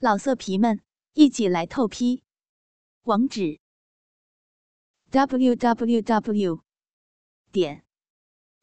老色皮们，一起来透批！网址：w w w 点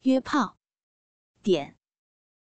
约炮点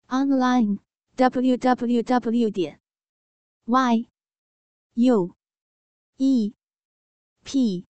online w w w 点 y u e p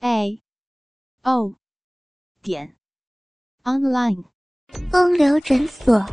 a o 点 online。风流诊所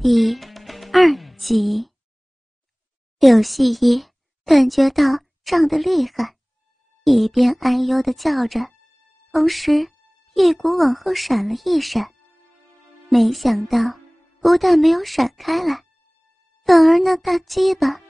第二集。柳细衣感觉到胀得厉害，一边哎呦的叫着，同时屁股往后闪了一闪。没想到，不但没有闪开来，反而那大鸡巴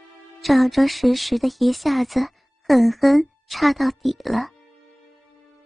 扎扎实实的一下子狠狠插到底了。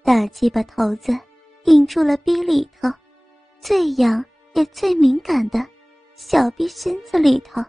大鸡巴头子顶住了逼里头，最痒也最敏感的小逼心子里头。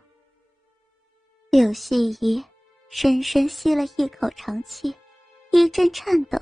柳细怡深深吸了一口长气，一阵颤抖，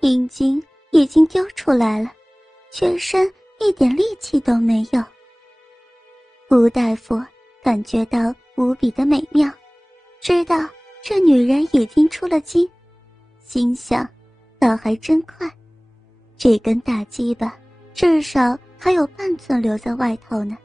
阴茎已经丢出来了，全身一点力气都没有。吴大夫感觉到无比的美妙，知道这女人已经出了精，心想：倒还真快，这根大鸡巴至少还有半寸留在外头呢。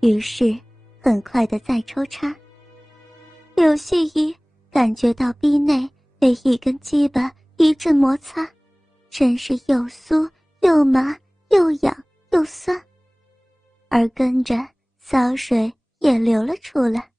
于是，很快的再抽插。柳细衣感觉到臂内被一根鸡巴一阵摩擦，真是又酥又麻又痒又酸，而跟着骚水也流了出来。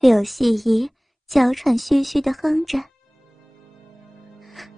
柳细衣娇喘吁吁的哼着：“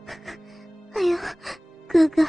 哎呀，哥哥，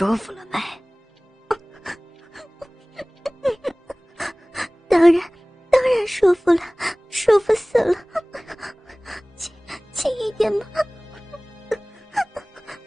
舒服了没？当然，当然舒服了，舒服死了。轻轻一点嘛，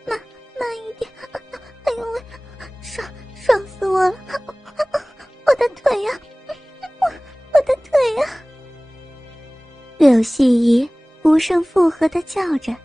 慢慢一点。哎呦喂，爽爽死我了！我的腿呀，我我的腿呀！柳细怡无声附和的叫着，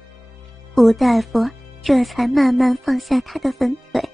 吴大夫。这才慢慢放下他的粉腿，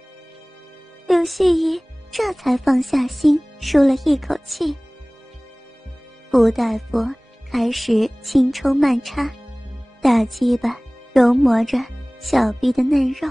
柳细衣这才放下心，舒了一口气。吴大夫开始轻抽慢插，大鸡巴揉磨着小臂的嫩肉，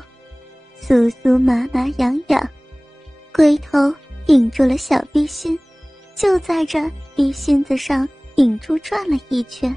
酥酥麻麻痒痒，龟头顶住了小臂心，就在这逼心子上顶住转了一圈。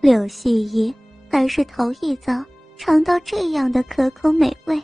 柳细衣还是头一遭。尝到这样的可口美味，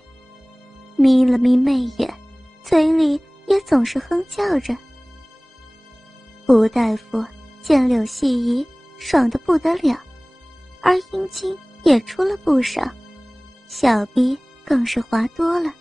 眯了眯媚眼，嘴里也总是哼叫着。吴大夫见柳细姨爽的不得了，而阴茎也出了不少，小臂更是滑多了。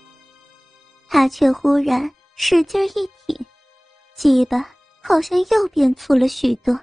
他却忽然使劲一挺，鸡巴好像又变粗了许多，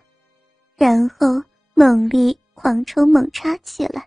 然后猛力狂抽猛插起来。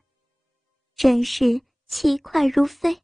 真是奇快如飞，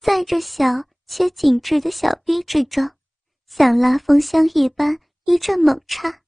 在这小且紧致的小臂之中，像拉风箱一般一阵猛插，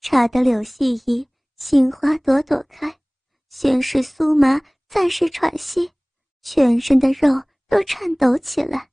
插得柳细衣心花朵朵开，先是酥麻，再是喘息，全身的肉都颤抖起来，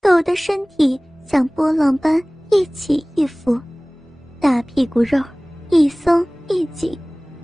抖得身体像波浪般一起一伏，大屁股肉一松一紧，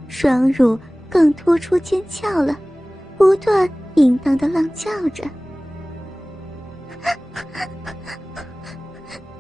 双乳更突出尖翘了。不断淫荡的浪叫着：“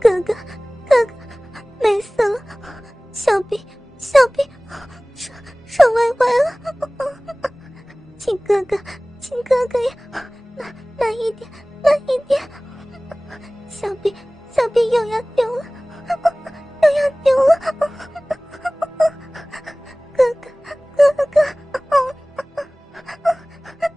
哥哥，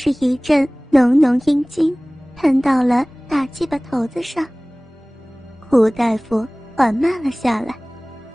是一阵浓浓阴茎喷到了大鸡巴头子上。胡大夫缓慢了下来，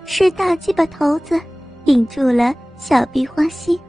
是大鸡巴头子顶住了小臂花心，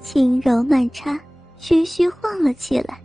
轻柔慢插，徐徐晃了起来。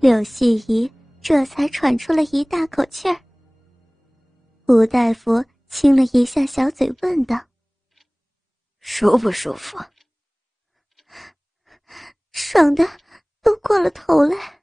柳细怡这才喘出了一大口气儿。胡大夫亲了一下小嘴，问道：“舒不舒服？”爽的都过了头来。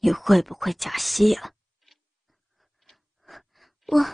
你会不会假戏啊？我，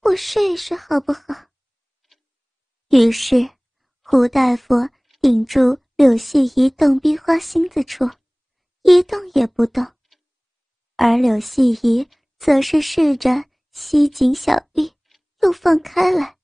我试一试好不好？于是，胡大夫顶住柳细仪逗逼花心子处，一动也不动，而柳细仪则是试着吸紧小臂，又放开来，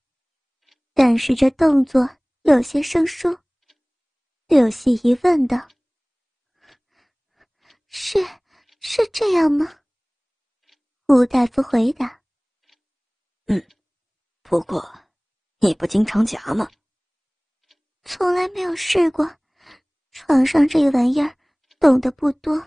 但是这动作有些生疏。柳细仪问道：“是，是这样吗？”吴大夫回答：“嗯，不过，你不经常夹吗？”“从来没有试过，床上这玩意儿，懂得不多，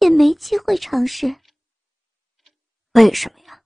也没机会尝试。”“为什么呀？”“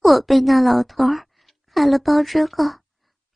我被那老头儿开了包之后，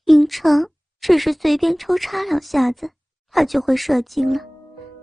平常……”只是随便抽插两下子，他就会射精了，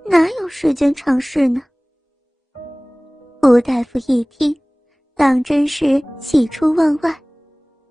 哪有时间尝试呢？胡大夫一听，当真是喜出望外，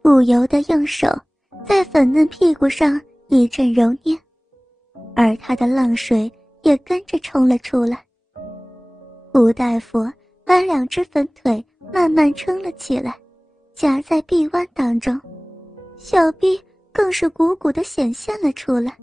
不由得用手在粉嫩屁股上一阵揉捏，而他的浪水也跟着冲了出来。胡大夫把两只粉腿慢慢撑了起来，夹在臂弯当中，小臂。更是鼓鼓的显现了出来，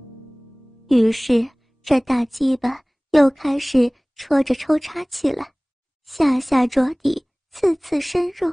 于是这大鸡巴又开始戳着抽插起来，下下着底，次次深入。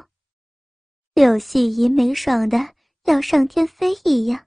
柳细姨没爽的要上天飞一样，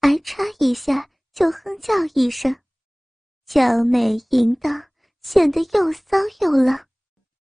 挨插一下就哼叫一声，娇美淫荡，显得又骚又浪。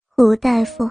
胡大夫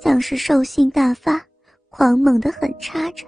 像是兽性大发，狂猛的很插着。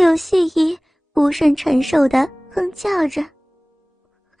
柳细仪不甚承受的哼叫着：“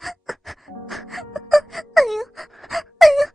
哎呦，哎呦，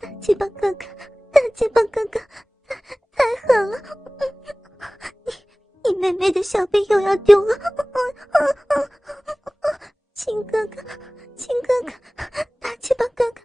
大鸡巴哥哥，大鸡巴哥哥，太太狠了！你你妹妹的小臂又要丢了，亲哥哥，亲哥哥，大鸡巴哥哥，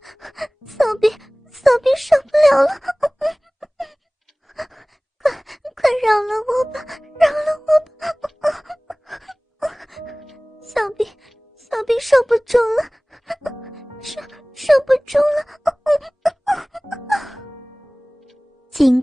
骚逼骚逼受不了了！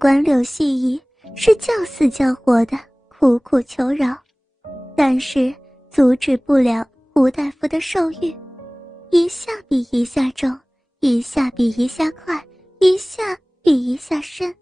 管柳细仪是叫死叫活的苦苦求饶，但是阻止不了胡大夫的兽欲，一下比一下重，一下比一下快，一下比一下深，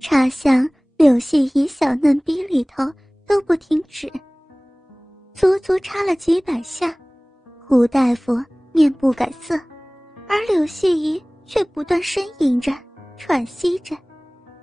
插向柳细仪小嫩逼里头都不停止。足足插了几百下，胡大夫面不改色，而柳细仪却不断呻吟着、喘息着，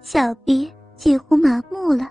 小臂几乎麻木了。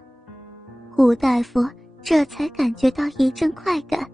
胡大夫这才感觉到一阵快感，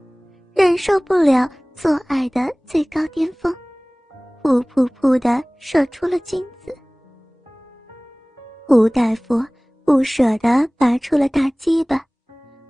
忍受不了做爱的最高巅峰，噗噗噗的射出了精子。胡大夫不舍得拔出了大鸡巴，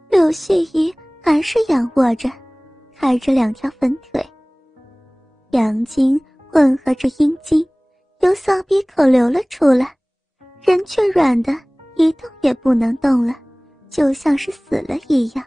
柳细仪。还是仰卧着，开着两条粉腿。阳精混合着阴精，由骚逼口流了出来，人却软的一动也不能动了，就像是死了一样。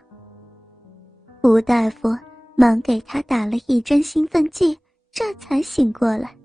胡大夫忙给他打了一针兴奋剂，这才醒过来。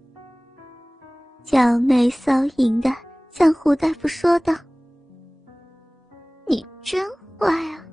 娇媚骚淫的向胡大夫说道：“你真坏啊！”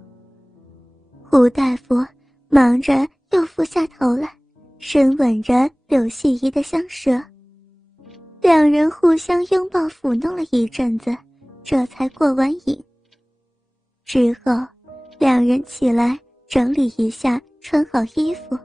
胡大夫忙着又俯下头来，深吻着柳细仪的香舌。两人互相拥抱抚弄了一阵子，这才过完瘾。之后，两人起来整理一下，穿好衣服。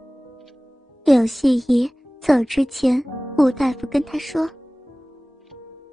柳细仪走之前，胡大夫跟他说：“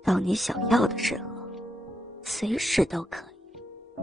到你想要的时候，随时都可以。”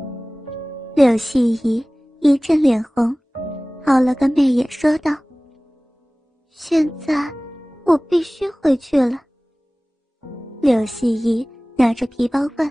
柳细仪。一阵脸红，好了个媚眼，说道：“现在我必须回去了。”柳细姨拿着皮包问：“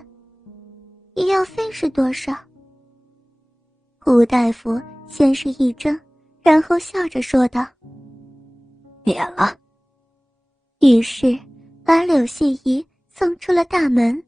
医药费是多少？”胡大夫先是一怔，然后笑着说道：“免了。”于是把柳细姨送出了大门，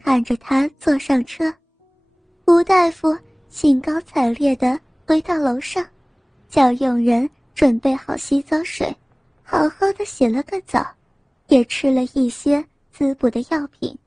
看着他坐上车，胡大夫兴高采烈的回到楼上，叫佣人准备好洗澡水，好好的洗了个澡，也吃了一些滋补的药品，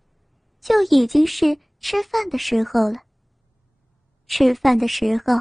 就已经是吃饭的时候了。吃饭的时候，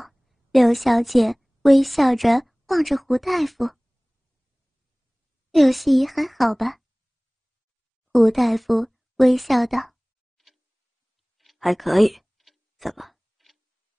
刘小姐微笑着望着胡大夫。柳希怡还好吧？胡大夫微笑道。还可以，怎么？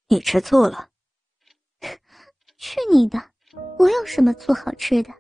你吃醋了？去你的！我有什么醋好吃的？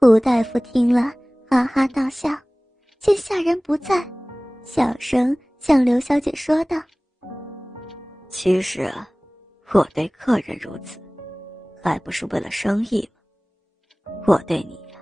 胡大夫听了，哈哈大笑，见下人不在，小声向刘小姐说道：“其实啊，我对客人如此，还不是为了生意吗？我对你呀，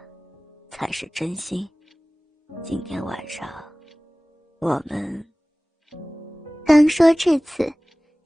才是真心。今天晚上，我们……”刚说至此，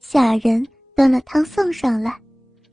下人端了汤送上来，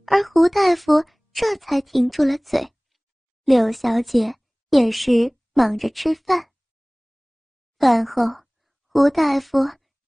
而胡大夫这才停住了嘴。柳小姐也是忙着吃饭。饭后，胡大夫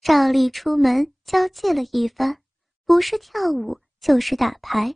照例出门交际了一番，不是跳舞就是打牌，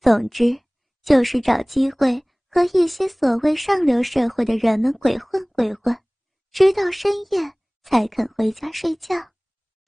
总之就是找机会和一些所谓上流社会的人们鬼混鬼混，直到深夜才肯回家睡觉。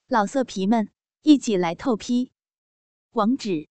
老色皮们，一起来透批！网址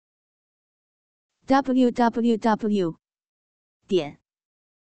：w w w 点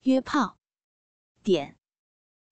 约炮点